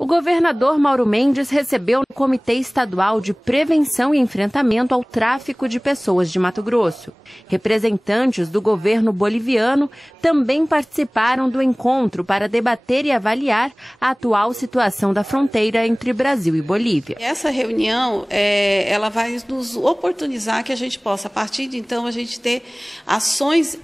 O governador Mauro Mendes recebeu Comitê Estadual de Prevenção e Enfrentamento ao Tráfico de Pessoas de Mato Grosso. Representantes do governo boliviano também participaram do encontro para debater e avaliar a atual situação da fronteira entre Brasil e Bolívia. Essa reunião, é, ela vai nos oportunizar que a gente possa, a partir de então, a gente ter ações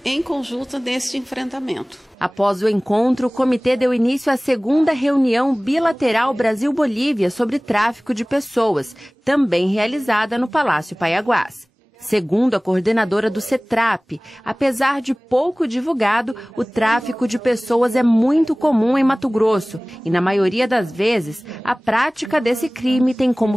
em conjunto nesse enfrentamento. Após o encontro, o comitê deu início à segunda reunião bilateral Brasil-Bolívia sobre tráfico de pessoas, também realizada no Palácio Paiaguás. Segundo a coordenadora do CETRAP, apesar de pouco divulgado, o tráfico de pessoas é muito comum em Mato Grosso e, na maioria das vezes, a prática desse crime tem como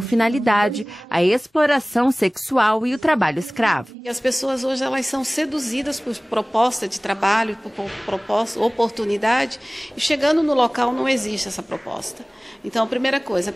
finalidade a exploração sexual e o trabalho escravo. E as pessoas hoje elas são seduzidas por proposta de trabalho, por proposta, oportunidade, e chegando no local não existe essa proposta. Então, a primeira coisa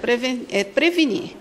é prevenir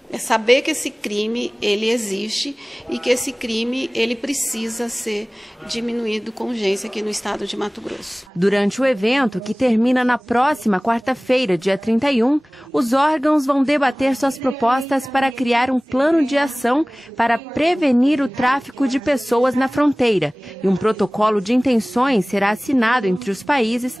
é saber que esse crime ele existe e que esse crime ele precisa ser diminuído com urgência aqui no estado de Mato Grosso. Durante o evento, que termina na próxima quarta-feira, dia 31, os órgãos vão debater suas propostas para criar um plano de ação para prevenir o tráfico de pessoas na fronteira e um protocolo de intenções será assinado entre os países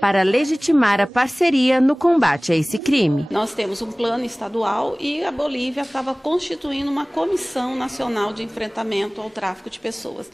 para legitimar a parceria no combate a esse crime. Nós temos um plano estadual e a Bolívia Bolívia estava constituindo uma comissão nacional de enfrentamento ao tráfico de pessoas.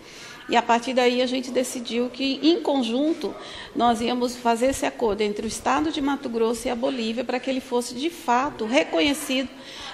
E a partir daí a gente decidiu que, em conjunto, nós íamos fazer esse acordo entre o Estado de Mato Grosso e a Bolívia para que ele fosse, de fato, reconhecido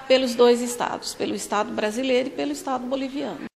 pelos dois estados, pelo Estado brasileiro e pelo Estado boliviano.